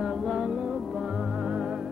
a lullaby.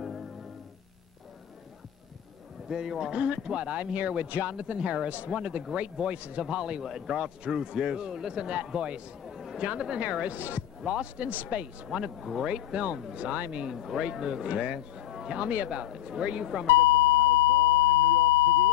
There you are. what? I'm here with Jonathan Harris, one of the great voices of Hollywood. God's truth, yes. Ooh, listen to that voice. Jonathan Harris, Lost in Space, one of great films. I mean, great movies. Yes. Tell me about it. Where are you from I was born in New York City,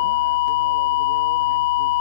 and I have been all over the world, hence this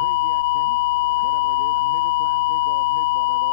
crazy accent, whatever it is, mid-Atlantic or mid-whatever.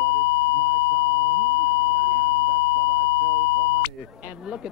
But it's my sound, and that's what I sell for money.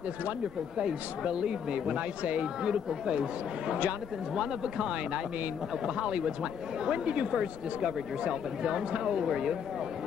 This wonderful face. Believe me when I say beautiful face. Jonathan's one of a kind. I mean, uh, Hollywood's one. When did you first discover yourself in films? How old were you?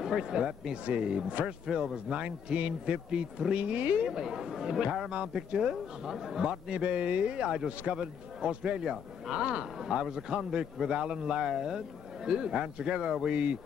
First film. Let me see. First film was 1953. Really? Paramount Pictures, Botany Bay. I discovered Australia. ah. I was a convict with Alan Ladd, Ooh. and together we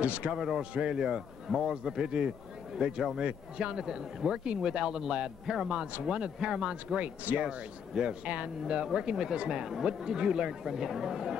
discovered Australia. More's the pity, they tell me. Jonathan, working with Alan Ladd, Paramount's one of Paramount's great Yes, stars. yes. yes. And uh, working with this man, what did you learn from him?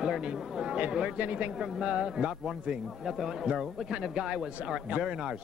Learning, have you learned anything from? Uh, Not one thing. nothing. No. What kind of guy was our? Very nice.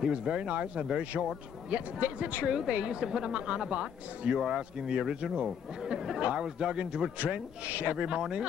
He was very nice and very short. Yes. Is it true they used to put him on a box? You are asking the original. I was dug into a trench every morning,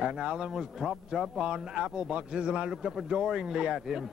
and Alan was propped up on apple boxes, and I looked up adoringly at him.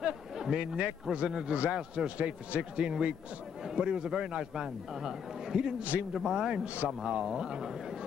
My neck was in a disaster state for 16 weeks, but he was a very nice man. Uh-huh. He didn't seem to mind somehow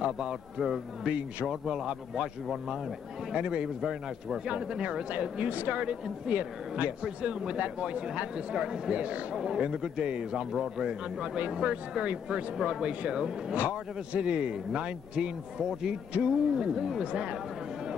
about uh, being short. Well, why should one mind? Anyway, he was very nice to work with. Jonathan Harris, uh, you started in theater. I presume with that voice you had to start in for. Yes. theater. In the good days on Broadway. On Broadway, first, very first Broadway show. Heart of a City, 1942. But Who was that?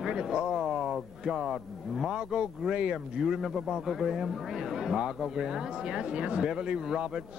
Heard of Oh, God. Margot Grahame. Do you remember Margot Grahame? Grahame. Margot Grahame. Yes, yes, yes. Beverly Roberts.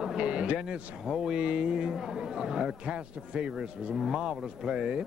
Okay. Dennis Hoey. Uh-huh. A cast of favorites. It was a marvelous play.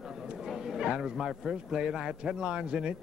And it was my first play, and I had 10 lines in it,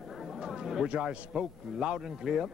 which I spoke loud and clear.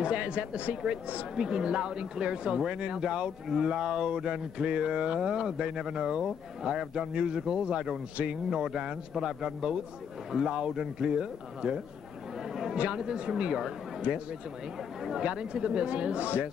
Is that is that the secret? Speaking loud and clear. So When in doubt, loud and clear. They never know. I have done musicals. I don't sing nor dance, but I've done both. Loud and clear. Uh-huh. Yes. Jonathan's from New York. Yes. Originally, got into the business. Yes.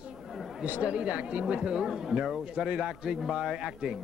You studied acting with who? No, studied acting by acting.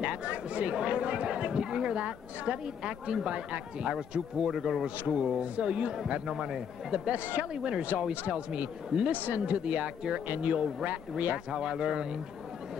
That's the secret. Did you hear that? Studied acting by acting. I was too poor to go to a school. so you, Had no money. the best Shelley Winters always tells me, listen to the actor and you'll react. That's how I learned.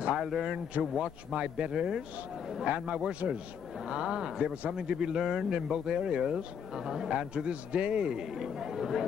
I learned to watch my betters and my worsers. Ah. There was something to be learned in both areas. Uh-huh. And to this day,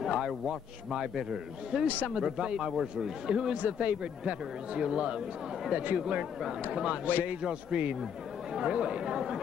I watch my betters, Who's some of the not my worsers. Who is the favorite betters you loved that you've learned from? Come on, wait. Sage or screen? Really?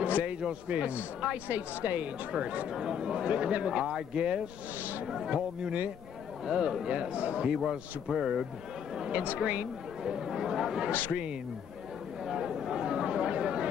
Sage or screen? I say stage first, and then we'll get. I guess Paul Muni, Oh yes. he was superb. In screen. Screen.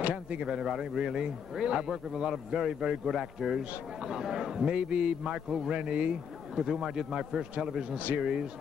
Can't think of anybody, really. Really? I've worked with a lot of very, very good actors. Uh-huh. Maybe Michael Rennie, with whom I did my first television series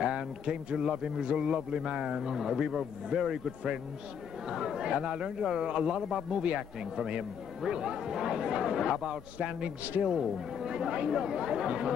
and came to love him. He was a lovely man. We were very good friends. Uh-huh. And I learned a, a lot about movie acting from him, Really? about standing still. Uh-huh.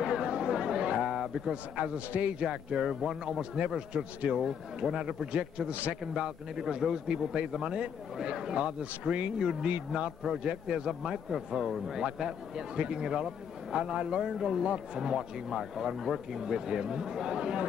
Uh, because as a stage actor, one almost never stood still. One had to project to the second balcony because those people paid the money. Right. On the screen, you need not project. There's a microphone Right. like that, Yes. picking it all up. And I learned a lot from watching Michael and working with him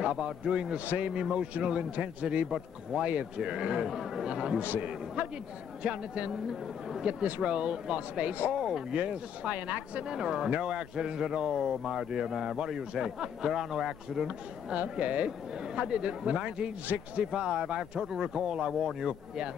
about doing the same emotional intensity but quieter, Uh-huh. you see. How did Jonathan get this role, Lost Space? Oh, yes. Just by an accident, or? No accidents at all, my dear man. What do you say? there are no accidents. Okay. How did it? what- 1965, I have total recall, I warn you. Yeah.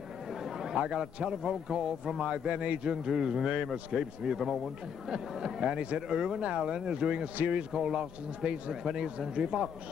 I got a telephone call from my then agent, whose name escapes me at the moment. and he said, Irwin Allen is doing a series called Lost in Space at 20th Century Fox.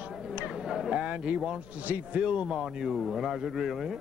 And he wants to see film on you. And I said, really?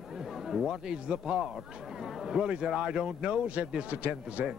What is the part? Well, he said, I don't know, said Mr. 10%.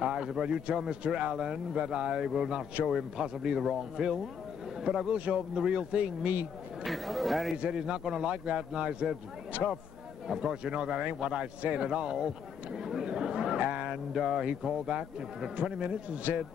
I said, well, you tell Mr. Allen that I will not show him possibly the wrong uh-huh. film, but I will show him the real thing, me. And he said he's not going to like that. And I said, tough. Of course, you know that ain't what I said at all. And uh, he called back for 20 minutes and said,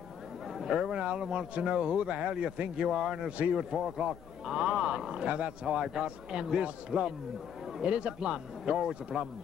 Irwin Allen wants to know who the hell you think you are, and he'll see you at 4 o'clock. Ah, And that's how I got this plum. it is a plum. Oh, it's a plum.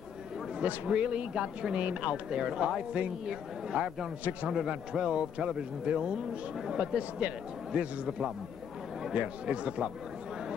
This really got your name out there. I think I've done 612 television films. But this did it. This is the plum. Yes, it's the plum.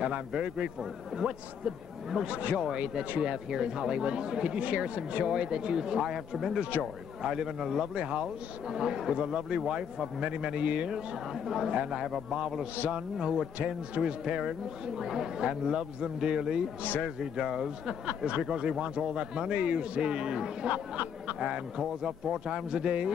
And I'm very grateful. What's the most joy that you have here in Hollywood? Could you share some joy that you... I have tremendous joy. I live in a lovely house uh-huh. with a lovely wife of many, many years. Uh-huh. And I have a marvelous son who attends to his parents uh-huh. and loves them dearly. Says he does. It's because he wants all that money, you see. And calls up four times a day,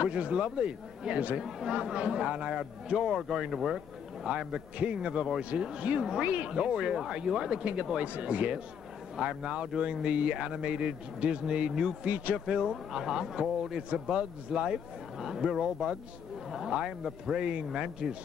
which is lovely, you see. And I adore going to work. I am the king of the voices. You really... Yes, Oh, you are. You are the king of voices. Oh, yes. I'm now doing the animated Disney new feature film Uh-huh. called It's a Bug's Life. We're all bugs. I am the praying mantis,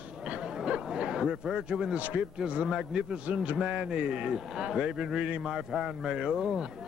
referred to in the script as the magnificent Manny. They've been reading my fan mail.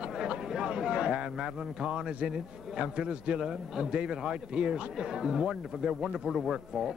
and Madeline Kahn is in it, and Phyllis Diller, and David Hyde Pierce. Wonderful. They're wonderful to work for.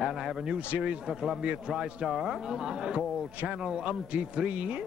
And I have a new series for Columbia TriStar called Channel Umptee 3,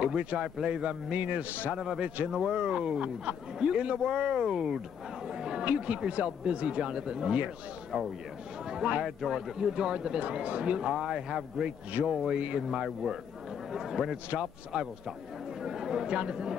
in which I play the meanest son of a bitch in the world. In the world. You keep yourself busy, Jonathan. Yes. Oh, yes. Why, I adored it. You adored the business. You, I have great joy in my work. When it stops, I will stop. Jonathan,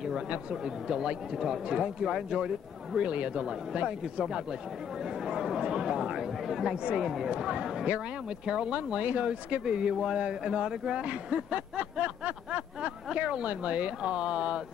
you're an absolutely delight to talk to. Thank you. I enjoyed it. Really a delight. Thank, Thank you so God much. bless you. Bye. Nice seeing you. Here I am with Carol Lynley. So, Skippy, do you want a, an autograph? Carol Lynley, uh,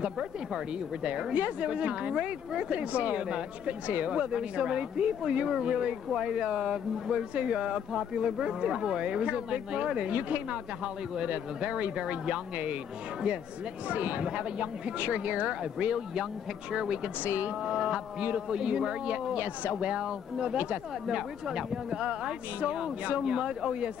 the birthday party, you were there. yes, It was a time. great birthday party. Couldn't see you much. Couldn't see you. Well, there were so many people. You were really quite, uh, what would you say, a popular birthday Right. boy. It was Carol a big Lynley, party. You came out to Hollywood at a very, very young age. yes. Let's see. You have a young picture here, a real young picture. We can see how beautiful you, you were. Know- yes, so well. No, that's It's a- not. No, we're talking no. young. Uh, I, I mean sold young, so young, young. much. Oh, yes,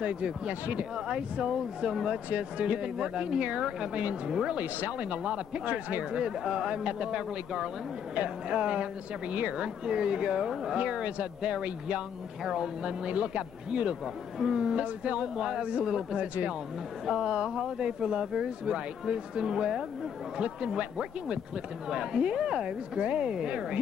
I do. Yes, you do. Uh, I sold so much yesterday. You've been that working I'm, here. I mean, really selling a lot of pictures I, here I did. Uh, I'm at the low- Beverly Garland. And they uh, have this every year. Here you go. Uh, Here is a very young Carol Lynley. Look how beautiful. Mm, this was a film little- was. I was a little what was this pudgy. film? Uh, Holiday for Lovers with Right. Clifton Webb. Clifton Webb. Working with Clifton Webb Yeah, it was great. Very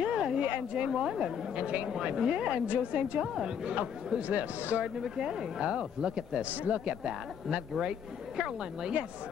Yeah, he, and Jane Wyman. and Jane Wyman. Yeah, and Joe St. John. Oh, who's this? Gardner McKay. Oh, look at this. Look at that. Isn't that great? Carol Lynley. Yes.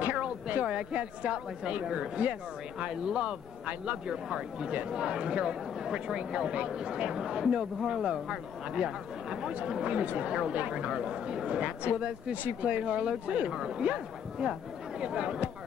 Carol Baker. Sorry, I can't stop myself. Baker's Yes. story. I love, I love your part you did. Carol, portraying Carol Baker. No, Harlow. Harlow. I'm, Yeah. Harlow. I'm always confused with Carol Baker and Harlow. That's it. Well, that's because she played Harlow played too. Harlow, Yeah, that's right. yeah.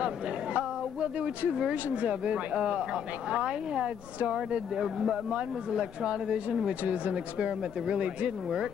Tell me about Harlow. I love that. Uh, well, there were two versions of it. Right, Uh, I had started, uh, mine was Electronovision, which was an experiment that really didn't work.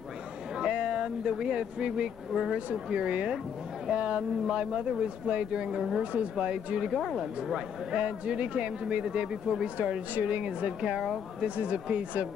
And uh, we had a three-week rehearsal period. And my mother was played during the rehearsals by Judy Garland. Right. And Judy came to me the day before we started shooting and said, Carol, this is a piece of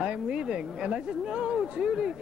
I'm leaving. And I said, no, Judy.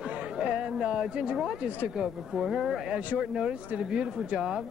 And uh, Ginger Rogers took over for her at short notice, did a beautiful job.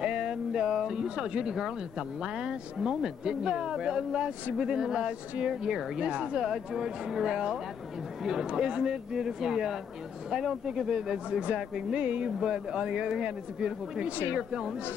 And um, So you saw Judy Garland at the last moment, didn't you? about the last, within The the last last year. year, yeah. This is a, George Hurrell. That is beautiful. Isn't it beautiful? Yeah, Yeah. I don't think of it as exactly me, but on the other hand, it's a beautiful When picture. you see your films,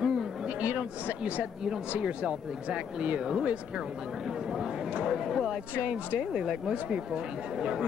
y- you don't. You said you don't see yourself as exactly you. Who is Carol Lynley? Well, I change daily, like most people.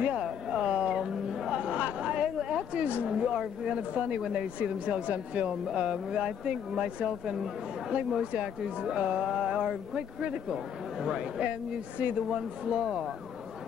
Yeah. Um, I, I, actors are kind of funny when they see themselves on film. Um, I think myself and, like most actors, uh, are quite critical. Right. And you see the one flaw.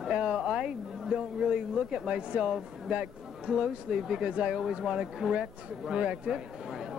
Uh, I don't really look at myself that closely because I always want to correct correct it.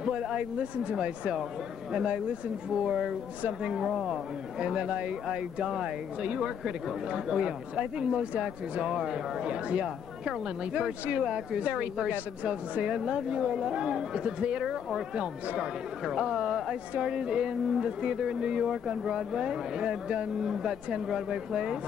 But I listen to myself, and I listen for something wrong, and then I, I die. So you are critical. Oh yeah, I think most actors are. are, yes. Yeah. Carol Lynley, Very first few actors very who look first- at themselves and say, "I love you, I love you." Is the theater or film started, Carol? Uh, I started in the theater in New York on Broadway. Right. I've done about 10 Broadway plays.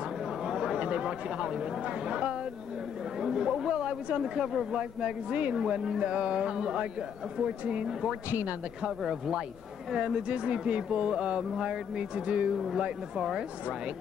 and they brought you to Hollywood. Uh, w- well, I was on the cover of Life magazine when um, I got 14. 14 on the cover of Life. and the Disney people um, hired me to do Light in the Forest. Right.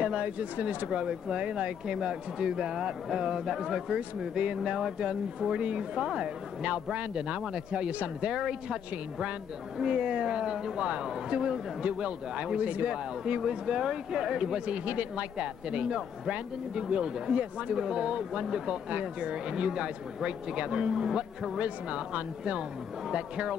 And I just finished a Broadway play, and I came out to do that. Uh, that was my first movie, and now I've done 45. Now, Brandon, I want to tell you something very touching. Brandon. Yeah. Brandon DeWilde. DeWilde. DeWilde. I He always was, say DeWilde. he was very ca- Was he? He didn't like that, did he? No. Brandon DeWilde. Yes, Wonderful, DeWilde. Wonderful Yes. actor, and you guys were great together. Mm-hmm. What charisma on film that Carol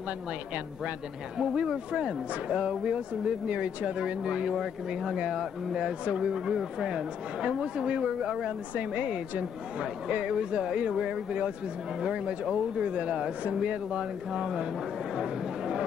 Lynley and Brandon had. Well, we were friends. Uh, we also lived near each other in New York, and we hung out, and uh, so we were, we were friends. And also, we were around the same age, and Right. it was, uh, you know, where everybody else was very much older than us, and we had a lot in common.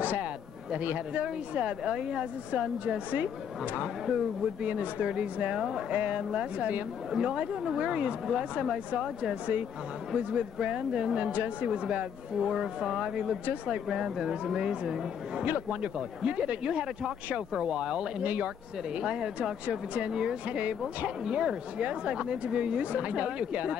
Sad that he had a Very sad. Uh, he has a son, Jesse, Uh-huh. who would be in his 30s now. And last You time, see him? no, I don't know where he is. But last time I saw Jesse Uh-huh. was with Brandon, and Jesse was about four or five. He looked just like Brandon. It was amazing. You look wonderful. You did it. You had a talk show for a while in New York City. I had a talk show for 10 years, ten, cable. Ten years. Yes, I can interview you I know you can. I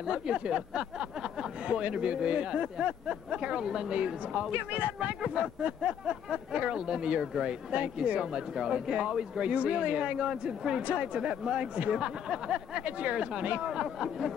love you too. we'll interview you. Yes, yes. Carol Lynley is always. Give me that microphone. Carol Lynley, you're great. Thank, you. so much, darling. Okay. Always great You seeing really you. hang on to pretty tight to that mic, Skip. it's yours, honey.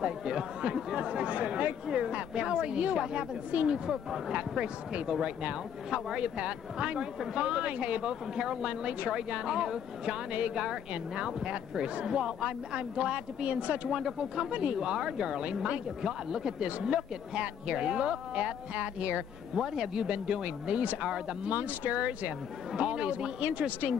Thank you. Thank you. Pat, How are you? I haven't seen you for. Pat Priest table right now. How are you, Pat? I'm going from table fine. to table, from Carol Lynley, Troy Donahue, oh. John Agar, and now Pat Priest. Well, I'm I'm glad to be in such wonderful company. You are, darling. My God, look at this. Look at Pat here. Look at Pat here. What have you been doing? These are the monsters and Do all you know the interesting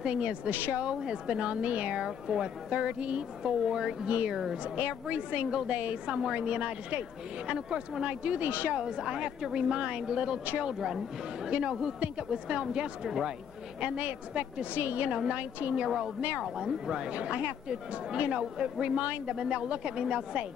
thing is the show has been on the air for 34 years, every single day somewhere in the United States. And of course, when I do these shows, I have to remind little children, you know, who think it was filmed yesterday. Right. And they expect to see, you know, 19-year-old Marilyn. Right. I have to, you know, remind them, and they'll look at me and they'll say,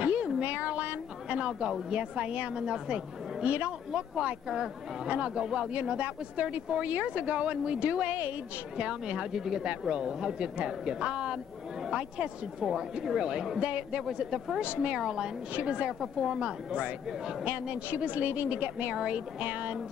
"You Marilyn?" And I'll go, "Yes, I am." And they'll say, "You don't look like her." And I'll go, "Well, you know, that was 34 years ago, and we do age." Tell me, how did you get that role? How did Pat get it? Um, I tested for Did it. you really? They, there was the first Marilyn. She was there for four months. Right. And then she was leaving to get married, and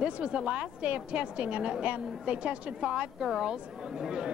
this was the last day of testing, and and they tested five girls,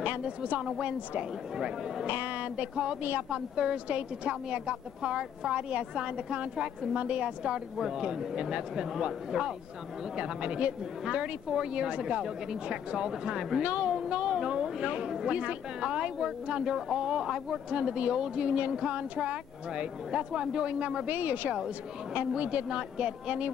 and this was on a Wednesday. Right. And they called me up on Thursday to tell me I got the part. Friday I signed the contracts, and Monday I started working. And that's been what, 30 Oh. some? Look at how many. It, 34 years God, ago. You're still getting checks all the time, right? No, no. No, no. What you see, happened? I worked under all, I worked under the old union contract. Right. That's why I'm doing memorabilia shows. And we did not get any How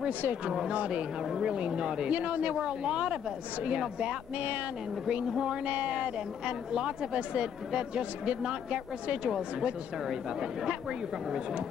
residuals. naughty, how really naughty. You know, and there were a lot of us, you know, Batman and the Green Hornet and, and lots of us that, that just did not get residuals, I'm which so sorry about that. Pat, where are you from originally?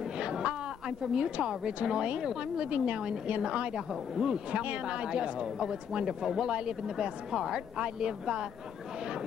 uh, I'm from Utah originally. I'm living now in, in Idaho. Ooh, tell me and about I just, Idaho. oh, it's wonderful. Well, I live in the best part. I live, uh,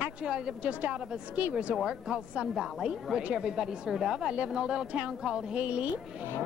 actually, I live just out of a ski resort called Sun Valley, which everybody's heard of. I live in a little town called Hailey,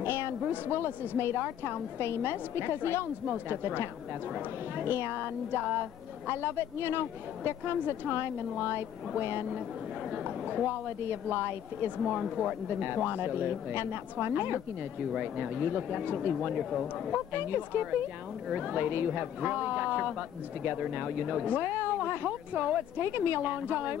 and Bruce Willis has made our town famous because That's he owns most That's of the right. town. That's right. And uh, I love it. You know, there comes a time in life when uh, quality of life is more important than quantity, and that's why I'm I'm looking at you right now. You look absolutely wonderful. Well, thank and you, you Skippy. a down-earth lady. You have really got your ah. buttons together now. You know exactly Well, I hope so. It's taken me a long and time.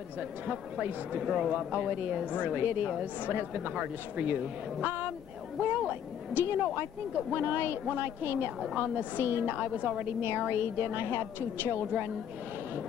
It's a tough place to grow up. Oh, it is. Really It tough. is. What has been the hardest for you? Well, do you know? I think when I when I came on the scene, I was already married and I had two children,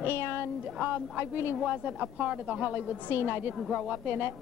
and um, I really wasn't a part of the Hollywood scene. I didn't grow up in it,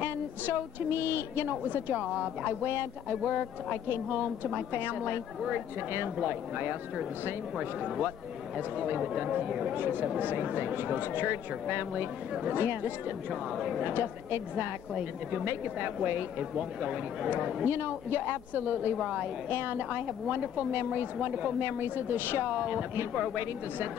and so to me, you know, it was a job. I went, I worked, I came home to my family. Word to Ann Blyth. I asked her the same question. What has Hollywood done to you? And she said the same thing. She goes, to church or family, it's Yeah. just a job. Just exactly. And if you make it that way, it won't go any further. You know, you're absolutely right. And I have wonderful memories, wonderful memories of the show. And the people are waiting to send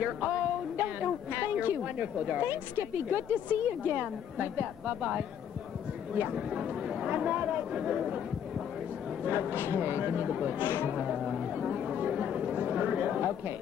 your Oh, no, And no, Pat, thank you're you. wonderful, darling. Thanks, Skippy. Good to see you again. Thank you bet. Bye-bye. Yeah. Okay, give me the butch. Uh, okay.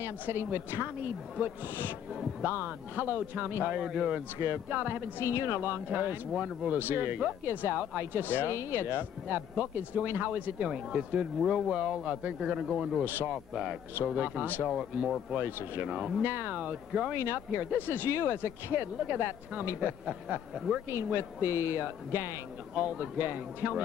I am sitting with Tommy Butch Bond. Hello, Tommy. How, How you are doing, Skip? God, I haven't seen you in a long time. It's wonderful to see Your you again. book is out. I just Yeah, see it's yeah. that book is doing. How is it doing? It did real well. I think they're going to go into a softback so they Uh-huh. can sell it in more places, you know. Now, growing up here, this is you as a kid. Look at that, Tommy. Butch. working with the uh, gang, all the gang. Tell me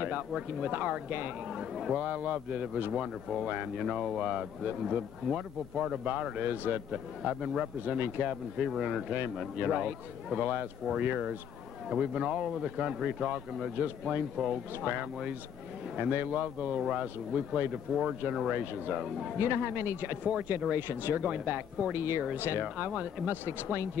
about working with our gang. Well, I loved it. It was wonderful. And, you know, uh, the, the wonderful part about it is that uh, I've been representing Cabin Fever Entertainment, you know, Right. for the last four years. And we've been all over the country talking to just plain folks, Uh-huh. families, and they love the Little Rascals. We played to four generations of them. You know how many, four generations, you're going back 40 years, and Yeah. I want, I must explain to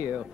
you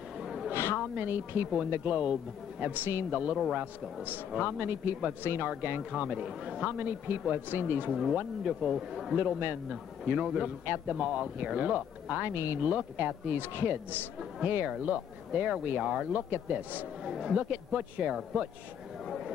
how many people in the globe have seen The Little Rascals? Oh. How many people have seen our gang comedy? How many people have seen these wonderful little men? You know, there's Look at them all here. Yeah. Look, I mean, look at these kids. Here, look, there we are. Look at this. Look at Butch here. Butch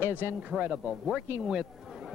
is incredible. Working with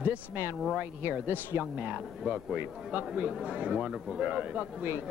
this man right here, this young man, Buckwheat. Buckwheat. Wonderful guy. Buckwheat.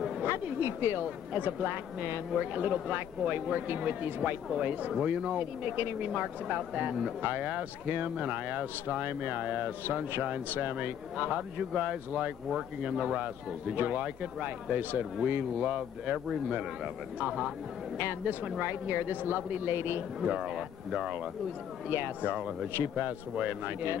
How did he feel as a black man, work, a little black boy working with these white boys? Well, you know, Did he make any remarks about that? I asked him and I asked Stymie, I asked Sunshine Sammy, how did you guys like working in the Rascals? Did you like it? right. They said, we loved every minute of it. Uh-huh. And this one right here, this lovely lady. Darla. Darla, Who's, yes. Darla. She passed away in She did?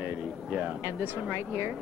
1980. Yeah. And this one right here?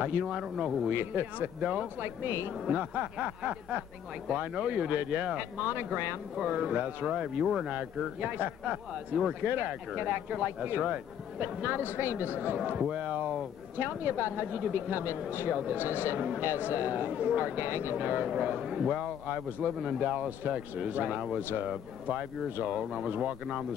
I, you know, I don't know who he You is. don't? no? Looks like me. No. I did something like that. Well, I know too. you did, yeah. At Monogram for... That's uh, right. You were an actor. Yeah, I certainly was. You I were was a kid kid- actor. A kid actor like That's you. right. But not as famous as you. Well, Tell me about how did you become in show business and as uh, our gang and our... Uh, Well, I was living in Dallas, Texas, Right. and I was uh, five years old. And I was walking down the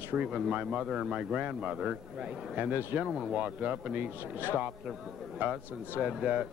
street with my mother and my grandmother. Right. And this gentleman walked up and he stopped us and said, uh,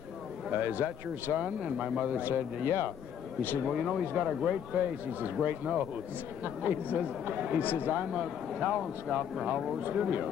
uh, "Is that your son?" And my mother Right. said, "Yeah." He said, "Well, you know, he's got a great face." He says, "Great nose." he says, "He says I'm a talent scout for Hollywood Studio."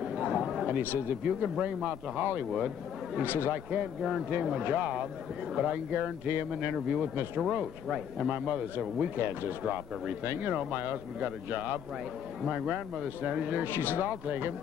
And he says, "If you can bring him out to Hollywood." He says, I can't guarantee him a job, but I can guarantee him an interview with Mr. Roach. Right. And my mother said, well, we can't just drop everything. You know, my husband's got a job. Right. My grandmother standing there, she said, I'll take him.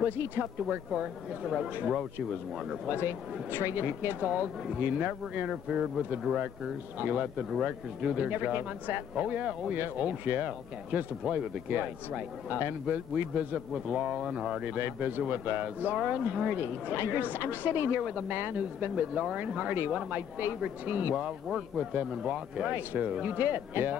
Was he tough to work for, Mr. Roach? Roach, he was wonderful. Was he? Treated the kids all... He never interfered with the directors. He let the directors do Uh-huh. He never job. came on set? Oh, yeah, oh, yeah, oh, yeah. Okay. Just to play with the kids. Right, right. Uh, and we'd visit with Laurel and Hardy. They'd visit with us. Lauren Hardy. I'm, I'm sitting here with a man who's been with Lauren Hardy, one of my favorite teams. Well, I've worked with them in Blockheads, right. too. You did. In Yeah.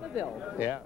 vaudeville. Yeah,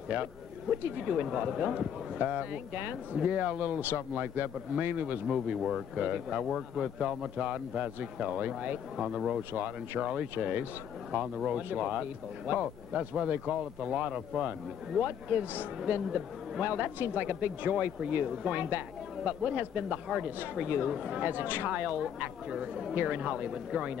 yeah. What did you do in vaudeville? Uh, Sang, dance? Yeah, a little something like that, but mainly it was movie work. Movie uh, work. I worked with Thelma Todd and Patsy Kelly Right. on the Roach Lot, and Charlie Chase on the Roach Wonderful Lot. people. Oh, that's why they call it the Lot of Fun. What has been the... Well, that seems like a big joy for you, going back. But what has been the hardest for you as a child actor here in Hollywood growing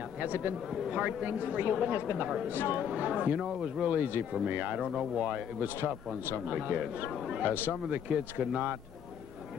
up? Has it been hard things for you? What has been the hardest? You know, it was real easy for me. I don't know why. It was tough on some of the Uh-huh. kids. Uh, some of the kids could not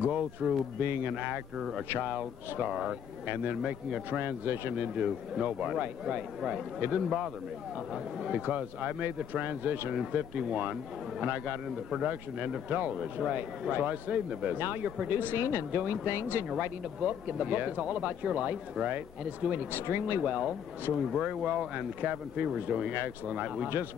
go through being an actor, a child star, and then making a transition into nobody. Right, right, right. It didn't bother me. Uh-huh. because I made the transition in 51 and I got into the production end of television. Right, right. So I stayed in the business. Now you're producing and doing things and you're writing a book and the book Yeah. is all about your life Right? and it's doing extremely well. It's doing very well and Cabin Fever is doing excellent. I, we Uh-huh. just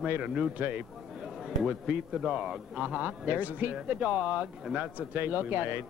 made a new tape with Pete the dog Uh-huh. There's Pete it. the dog. and that's a tape Look we at made. it.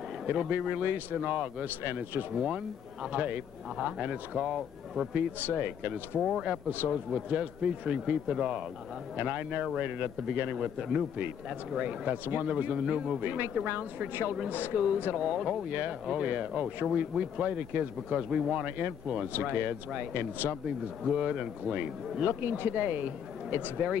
It'll be released in August and it's just one Uh-huh. tape Uh-huh. and it's called For Pete's Sake and it's four episodes with just featuring Pete the dog Uh-huh. and I narrated at the beginning with the new Pete. That's great. That's the You- one that was you- in the new you- movie. Do you make the rounds for children's schools at all? Oh yeah, oh do? yeah, oh sure. We we play the kids because we want to influence the Right, kids right. in something that's good and clean. Looking today, it's very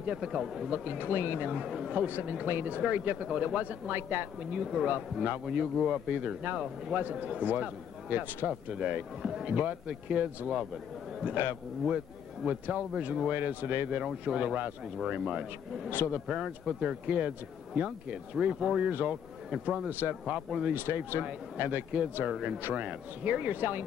difficult. Looking clean and wholesome and clean. It's very difficult. It wasn't like that when you grew up. Not when you grew up either. No, it wasn't. it It's tough, wasn't. It's tough. tough today, but the kids love it. Uh, with with television the way it is today, they don't show the Right, rascals very much. So the parents put their kids, young kids, three, four years old, in front of the set, pop one of these tapes in, Right. and the kids are entranced. Here you're selling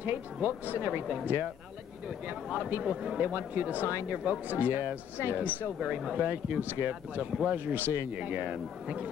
tapes, books, and everything. Yeah. And I'll let you do it. You have a lot of people, they want you to sign your books and Yes, stuff. Thank you so very much. Thank you, Skip. God It's a you. pleasure seeing you again. Thank you.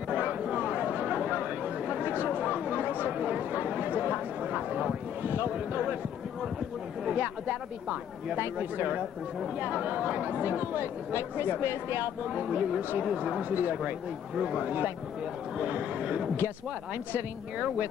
Yeah, that'll be fine. Thank you, sir. Yeah, single like, like Christmas, the album. Your, your CD is the only CD I can Great. really groove on. Yeah. Thank you. Guess what? I'm sitting here with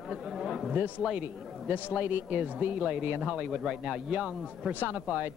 this lady. This lady is the lady in Hollywood right now, young, personified.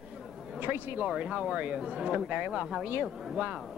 Tracy Lord, how are you? I'm very well. How are you? Wow.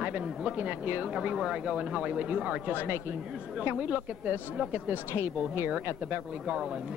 I've been looking at you everywhere I go in Hollywood. You are just making. Can we look at this? Look at this table here at the Beverly Garland.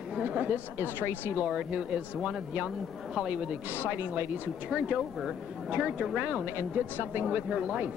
this is Tracy Lord, who is one of the young Hollywood exciting ladies who turned over, turned around, and did something with her life.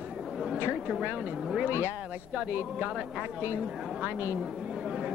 Turned around and really Yeah, like- studied, got an acting. I mean,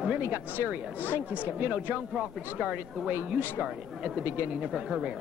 really got serious. Thank you, Skip. You know, Joan Crawford started the way you started at the beginning of her career.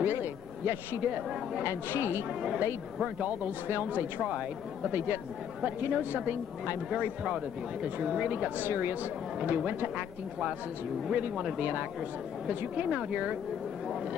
Really? Yes, she did. And she, they burnt all those films. They tried, but they didn't. But you know something? I'm very proud of you because you really got serious and you went to acting classes. You really wanted to be an actress because you came out here.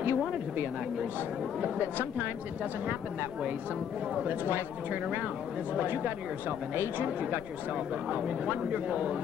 You wanted to be an actress. But that sometimes it doesn't happen that way. Some that's why has to turn around. But you got yourself an agent. You got yourself a, a wonderful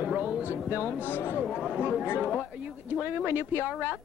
uh, roles in films. What, are you, do you want to be my new PR rep?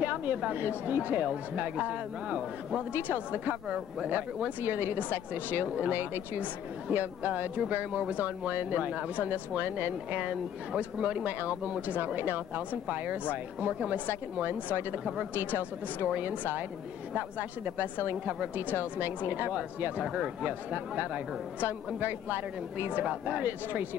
Tell me about this Details magazine. Um, wow. Well, the details of the cover, every, once a year they do the sex issue, and they, they choose, you know, uh, Drew Barrymore was on one, and Right. I was on this one, and, and I was promoting my album, which is out right now, A Thousand Fires. Right. I'm working on my second one, so I did the cover of Details with the story inside, and that was actually the best-selling cover of Details magazine It ever. was, yes, I heard. Yes, that, that I heard. So I'm, I'm very flattered and pleased about that. that. is Tracy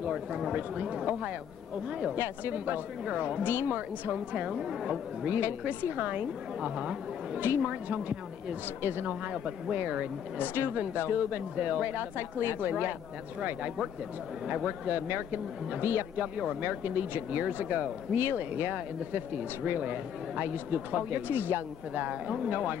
Lord from originally? Ohio. Ohio. Yeah, Steubenville. Western girl. Dean Martin's hometown, Oh, really? and Chrissie Hynde. Uh huh. Dean Martin's hometown is is in Ohio, but where? In uh, Steubenville. Steubenville. Right outside Cleveland, That's yeah. That's right. I worked it. I worked the American VFW or American Legion years ago. Really? Yeah, in the 50s. Really. I used to do club Oh, you're dates. too young for that. Oh no, I'm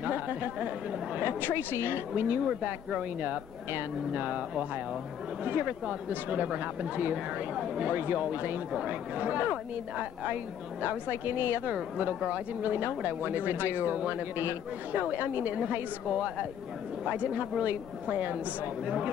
not. Tracy, when you were back growing up in uh, Ohio, did you ever thought this would ever happen to you, or did you always aim for it? No, I mean, I, I, I was like any other little girl. I didn't really know what I wanted to do or want to be. No, I mean, in high school, I, I didn't have really plans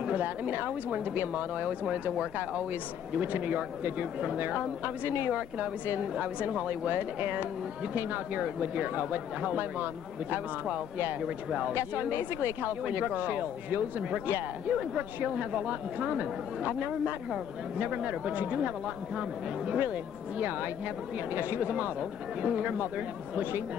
for that. I mean, I always wanted to be a model. I always wanted to work. I always, You went to New York, did you, from there? um, I was in New York and I was in, I was in Hollywood, and you came out here with your, uh, what, how old My you? mom. I was mom? 12, yeah. You were 12. yeah. So I'm basically a California You and Brooke girl. Shields. You and Brooke. Yeah. You and Brooke Shield have a lot in common. I've never met her. Never met her, but you do have a lot in common. Really? Yeah, I have a feeling because she was a model. Mm-hmm. Her mother, pushing,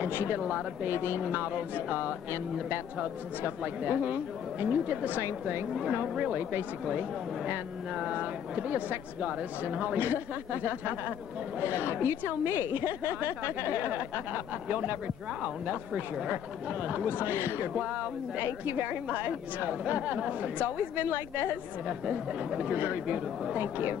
and she did a lot of bathing models uh, in the bathtubs and stuff like that. Mm-hmm. And you did the same thing, you know, really, basically. And uh, to be a sex goddess in Hollywood, is it tough? You tell me. I'm talking to you. You'll never drown, that's for sure. Wow, thank you very much. it's always been like this. But you're very beautiful. Thank you.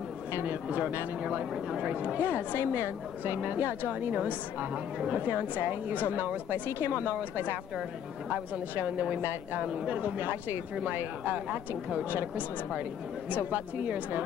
And uh, is there a man in your life right now, Tracy? Yeah, same man. Same man? Yeah, John Enos, Uh-huh. my fiance. He was on Melrose Place. He came on Melrose Place after I was on the show, and then we met um, actually through my uh, acting coach at a Christmas party. So about two years now.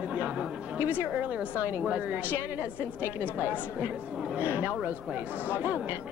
He was here earlier signing, but Shannon has since taken his place. Melrose Place.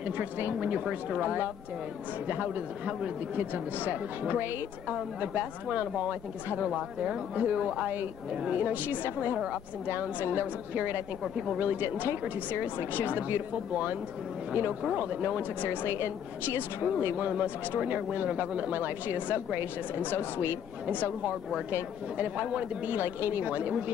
Interesting when you first arrived. I loved it. How did how were the kids on the set? Great. Um, the best one out of all, I think, is Heather Locklear, who I, you know, she's definitely had her ups and downs, and there was a period I think where people really didn't take her too seriously. She was the beautiful blonde, you know, girl that no one took seriously, and she is truly one of the most extraordinary women I've ever met in my life. She is so gracious and so sweet and so hardworking, and if I wanted to be like anyone, it would be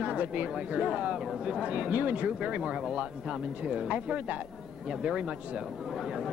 her. Would be like her. Yeah. Yeah. You and Drew Barrymore have a lot in common too. I've heard that. yeah, very much so.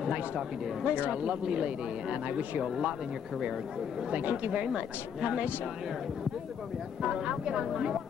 Nice talking to you. Nice You're a lovely you. lady, and I wish you a lot in your career. Thank you. Thank you very much. Have a nice show.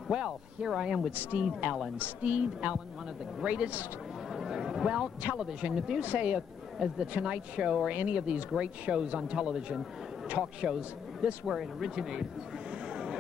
Well, here I am with Steve Allen. Steve Allen, one of the greatest, well, television. If you say of, as the Tonight Show or any of these great shows on television, talk shows, this where it originated.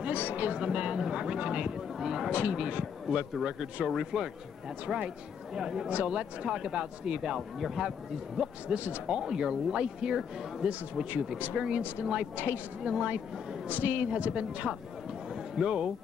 This is the man who originated the TV show. Let the record show reflect. That's right. So let's talk about Steve Allen. You have these books. This is all your life here. This is what you've experienced in life, tasted in life. Steve, has it been tough? No,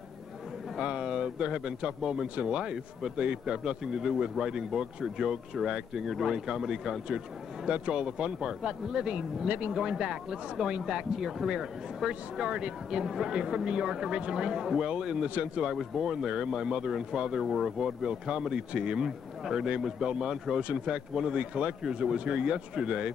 Uh, there have been tough moments in life, but they have nothing to do with writing books or jokes or acting or doing Right. comedy concerts. That's all the fun part. But living, living, going back. Let's going back to your career. First started in from New York originally. Well, in the sense that I was born there, and my mother and father were a vaudeville comedy team. Her name was Belle Montrose. In fact, one of the collectors that was here yesterday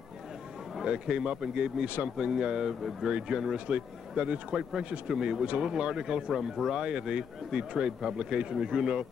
uh, came up and gave me something uh, very generously that is quite precious to me. It was a little article from Variety, the trade publication, as you know,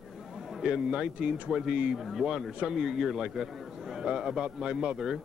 in 1921 or some year, year like that, uh, about my mother.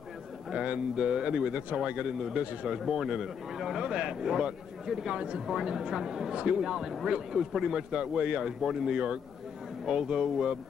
And uh, anyway, that's how I got into the business. I was born in it. We don't know that. But Judy Garland was born in the trunk. it was, Allen, really. It was pretty much that way. Yeah, I was born in New York, although um,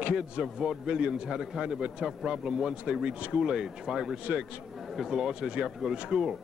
kids of vaudevillians had a kind of a tough problem once they reached school age, five or six, because the law says you have to go to school.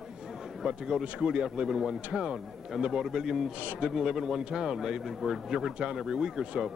But to go to school, you have to live in one town, and the vaudevillians didn't live in one town. They, were a different town every week or so.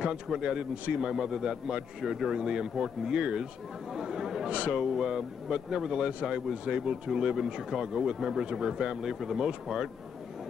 Consequently, I didn't see my mother that much uh, during the important years. So, uh, but nevertheless, I was able to live in Chicago with members of her family for the most part,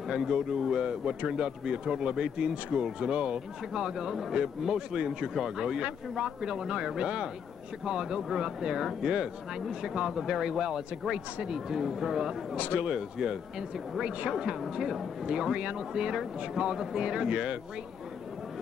and go to uh, what turned out to be a total of 18 schools in all, in Chicago. uh, mostly in Chicago. I'm, Yeah. I'm from Rockford, Illinois originally. Chicago, grew up there. Yes, And I knew Chicago very well. It's a great city to grow up. still is. Yes. And it's a great showtown, too. The Oriental Theater, the Chicago Theater. Yes. Great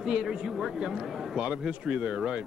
theaters. You worked them. A lot of history there, right?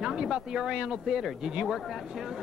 Tell me about the Oriental Theater. Did you work that show?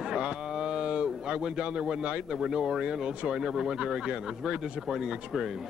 I went down there one night, and there were no Orientals, so I never went there again. It was a very disappointing experience.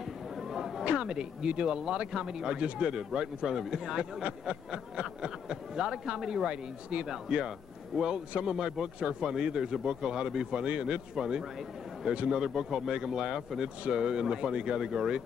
Comedy. You do a lot of comedy I just did it right in front of you. Yeah, I know you do. a lot of comedy writing, Steve Allen. Yeah. Well, some of my books are funny. There's a book called How to Be Funny, and it's funny. Right. There's another book called Make 'em Laugh, and it's uh, in the funny category.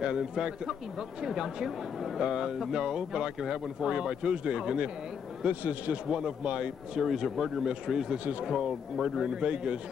And in A fact, cooking book, too, don't you? uh, cooking- no, but? I can have one for you Oh, by Tuesday if you need. okay. This is just one of my series of murder mysteries. This is called Murder, in Murder in Vegas,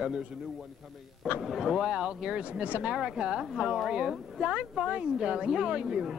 and there's a new one coming. Well, here's Miss America. How are you? Oh, I'm fine, This darling. How are you?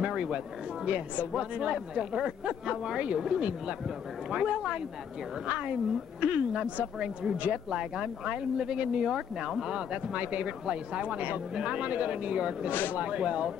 Meriwether. Yes. The What's left of her? How are you? What do you mean leftover? Why Well, I'm- that, dear? I'm I'm suffering through jet lag. I'm I'm living in New York now. Oh, that's my favorite place. I want to go. I want to go to New York, Mr. Blackwell.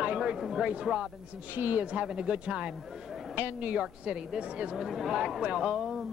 I heard from Grace Robbins, and she is having a good time in New York City. This is Mr. Blackwell, Oh,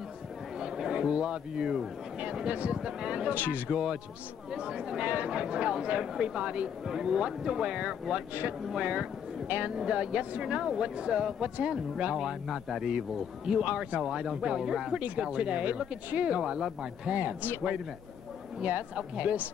Love you. and this is the man. Who, She's gorgeous. this is the man who tells everybody what to wear, what shouldn't wear, and uh, yes or no, what's uh, what's in. I No, mean, I'm not that evil. You are. No, I don't well, go you're pretty good today. everyone. Look at you. No, I love my pants. Wait oh. a minute. Yes. Okay. This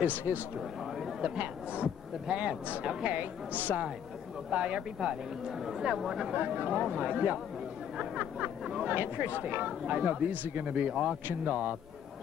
is history. the pants. The pants. Okay. Signed. By everybody. isn't that wonderful? Oh my God. Yeah. Interesting. I No, love these are going to be auctioned off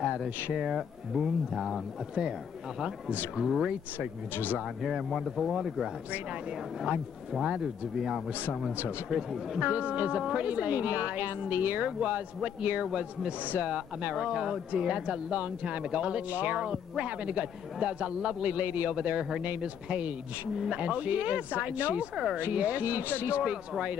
at a Share Boomtown affair. Uh huh. There's great signatures on here and wonderful autographs. Great idea. I'm flattered to be on with someone so pretty. This is a Oh, pretty lady, nice? and the year was what year was Miss uh, America? Oh, dear. That's a long time ago. A Let's share. We're having a good. There's a lovely lady over there. Her name is Paige, and oh, she yes, is. I know she's, her. She, Yes, she, she's she speaks right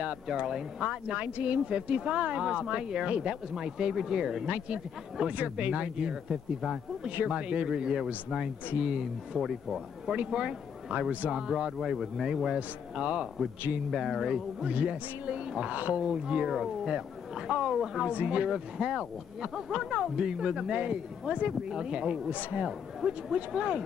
up, darling. Uh, 1955 Ah, was my but- year. Hey, that was my favorite year. 19. What was your favorite year? 1955. What was your My favorite favorite year? year was 1944. 44. I was on ah. Broadway with Mae West, Oh. with Gene Barry. No, yes, really? a whole year of oh. hell. oh, It was a year of hell. Oh, no, being with. May. Was it really? Okay. Oh, it was hell. Which which play?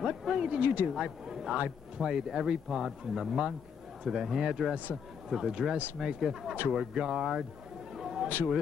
What play did you do? I, I played every part from the monk to the hairdresser to the dressmaker to a guard to a,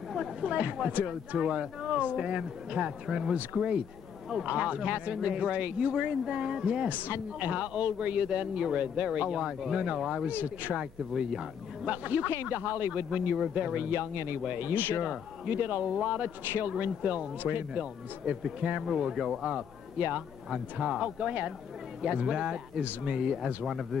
what play was to, it? to a know. Stan. Catherine was great. Oh, Ah, Catherine the Great. You were in that? Yes. And how old were you then? You were a very Oh, young I, boy. no, no, I was attractively young. Well, you came to Hollywood when you were very young anyway. You Sure. Did a, you did a lot of children films, Wait a kid minute. films. If the camera will go up Yeah. on top, Oh, go ahead. Yes, what is that that? is me as one of the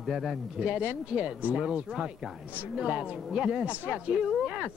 dead end kids. Dead End Kids. Little that's tough right. guys. That's yes, yes, Yes. yes, yes, You? yes.